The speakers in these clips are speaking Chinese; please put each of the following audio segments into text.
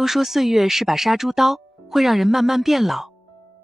都说岁月是把杀猪刀，会让人慢慢变老。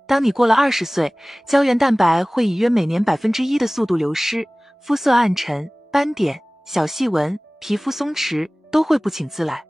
当你过了二十岁，胶原蛋白会以约每年百分之一的速度流失，肤色暗沉、斑点、小细纹、皮肤松弛都会不请自来。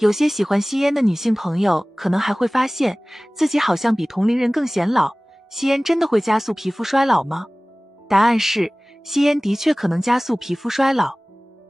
有些喜欢吸烟的女性朋友，可能还会发现自己好像比同龄人更显老。吸烟真的会加速皮肤衰老吗？答案是，吸烟的确可能加速皮肤衰老，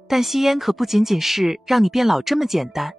但吸烟可不仅仅是让你变老这么简单。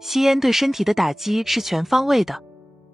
吸烟对身体的打击是全方位的。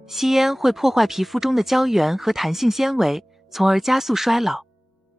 吸烟会破坏皮肤中的胶原和弹性纤维，从而加速衰老。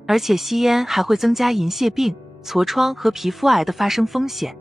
而且吸烟还会增加银屑病、痤疮和皮肤癌的发生风险。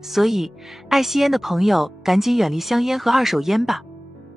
所以，爱吸烟的朋友赶紧远离香烟和二手烟吧。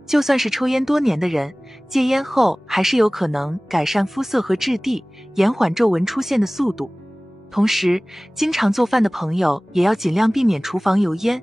就算是抽烟多年的人，戒烟后还是有可能改善肤色和质地，延缓皱纹出现的速度。同时，经常做饭的朋友也要尽量避免厨房油烟。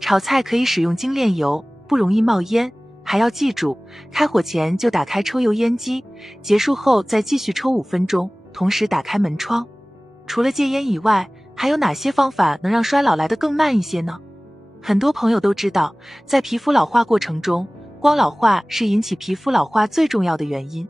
炒菜可以使用精炼油，不容易冒烟。还要记住，开火前就打开抽油烟机，结束后再继续抽五分钟，同时打开门窗。除了戒烟以外，还有哪些方法能让衰老来得更慢一些呢？很多朋友都知道，在皮肤老化过程中，光老化是引起皮肤老化最重要的原因。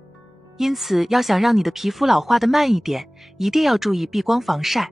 因此，要想让你的皮肤老化的慢一点，一定要注意避光防晒。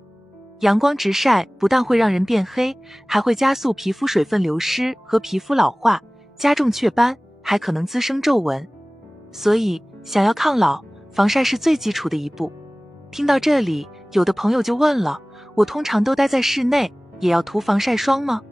阳光直晒不但会让人变黑，还会加速皮肤水分流失和皮肤老化。加重雀斑，还可能滋生皱纹，所以想要抗老，防晒是最基础的一步。听到这里，有的朋友就问了：我通常都待在室内，也要涂防晒霜吗？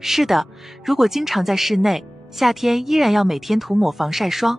是的，如果经常在室内，夏天依然要每天涂抹防晒霜。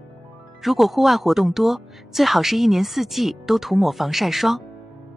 如果户外活动多，最好是一年四季都涂抹防晒霜。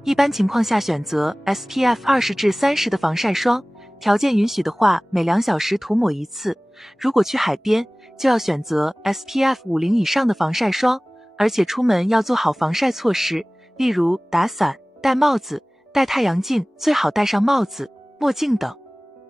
一般情况下，选择 SPF 二十至三十的防晒霜，条件允许的话，每两小时涂抹一次。如果去海边，就要选择 SPF 五零以上的防晒霜，而且出门要做好防晒措施，例如打伞、戴帽子、戴太阳镜，最好戴上帽子、墨镜等。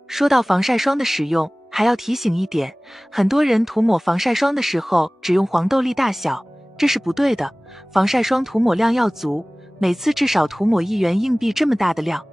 说到防晒霜的使用，还要提醒一点，很多人涂抹防晒霜的时候只用黄豆粒大小，这是不对的。防晒霜涂抹量要足，每次至少涂抹一元硬币这么大的量。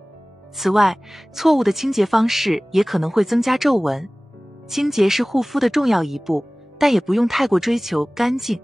此外，错误的清洁方式也可能会增加皱纹。清洁是护肤的重要一步，但也不用太过追求干净。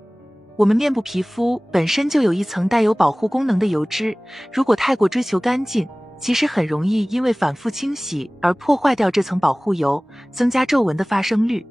我们面部皮肤本身就有一层带有保护功能的油脂，如果太过追求干净，其实很容易因为反复清洗而破坏掉这层保护油，增加皱纹的发生率。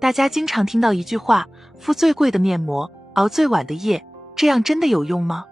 大家经常听到一句话：“敷最贵的面膜，熬最晚的夜”，这样真的有用吗？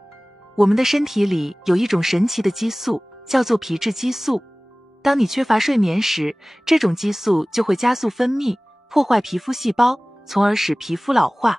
我们的身体里有一种神奇的激素，叫做皮质激素。当你缺乏睡眠时，这种激素就会加速分泌，破坏皮肤细胞，从而使皮肤老化。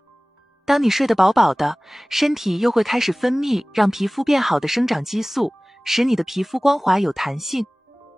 当你睡得饱饱的，身体又会开始分泌让皮肤变好的生长激素，使你的皮肤光滑有弹性。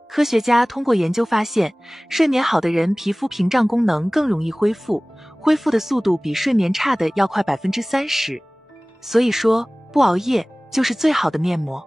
科学家通过研究发现，睡眠好的人皮肤屏障功能更容易恢复，恢复的速度比睡眠差的要快百分之三十。所以说，不熬夜就是最好的面膜。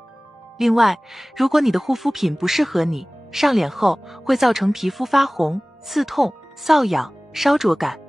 另外，如果你的护肤品不适合你，上脸后会造成皮肤发红、刺痛、瘙痒、烧灼感，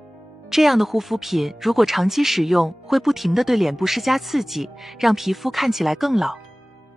这样的护肤品如果长期使用，会不停的对脸部施加刺激，让皮肤看起来更老。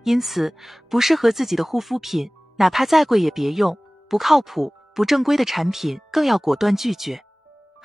因此，不适合自己的护肤品，哪怕再贵也别用，不靠谱、不正规的产品更要果断拒绝。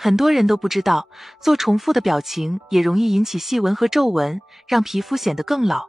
很多人都不知道，做重复的表情也容易引起细纹和皱纹，让皮肤显得更老。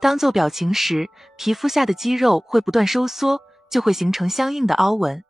当做表情时，皮肤下的肌肉会不断收缩。就会形成相应的凹纹，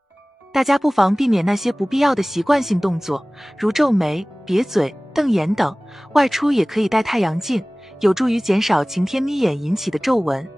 大家不妨避免那些不必要的习惯性动作，如皱眉、瘪嘴、瞪眼等。外出也可以戴太阳镜，有助于减少晴天眯眼引起的皱纹。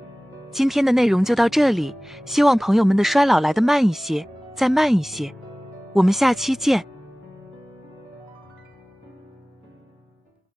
今天的内容就到这里，希望朋友们的衰老来得慢一些，再慢一些。我们下期见。